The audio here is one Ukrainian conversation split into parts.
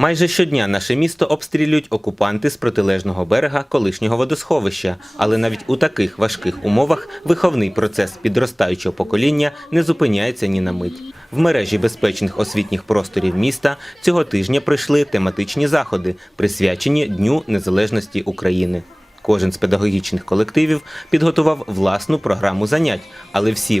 Майже щодня наше місто обстрілюють окупанти з протилежного берега колишнього водосховища, але навіть у таких важких умовах виховний процес підростаючого покоління не зупиняється ні на мить. В мережі безпечних освітніх просторів міста цього тижня пройшли тематичні заходи, присвячені Дню Незалежності України. Кожен з педагогічних колективів підготував власну програму занять, але всі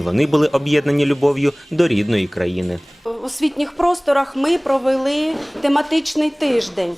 вони були об'єднані любов'ю до рідної країни. У освітніх просторах ми провели тематичний тиждень.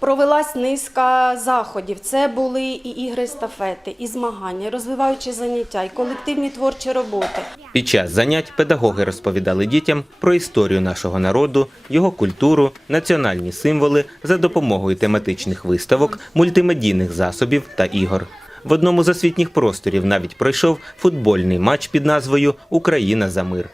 Провелась низка заходів. Це були і ігри естафети, і змагання, розвиваючі заняття, і колективні творчі роботи. Під час занять педагоги розповідали дітям про історію нашого народу, його культуру, національні символи за допомогою тематичних виставок, мультимедійних засобів та ігор. В одному з освітніх просторів навіть пройшов футбольний матч під назвою Україна за мир.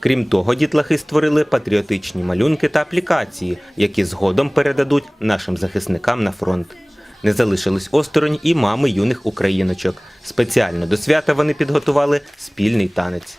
Крім того, дітлахи створили патріотичні малюнки та аплікації, які згодом передадуть нашим захисникам на фронт. Не залишились осторонь і мами юних україночок. Спеціально до свята вони підготували спільний танець.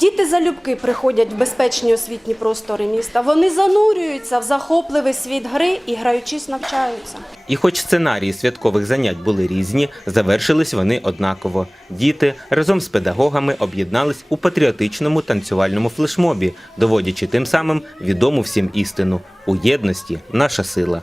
Діти залюбки приходять в безпечні освітні простори міста. Вони занурюються в захопливий світ гри і граючись навчаються. І хоч сценарії святкових занять були різні, завершились вони однаково. Діти разом з педагогами об'єднались у патріотичному танцювальному флешмобі, доводячи тим самим відому всім істину у єдності наша сила.